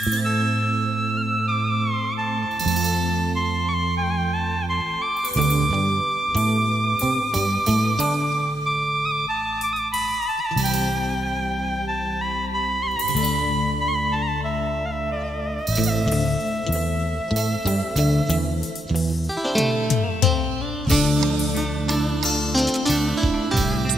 เ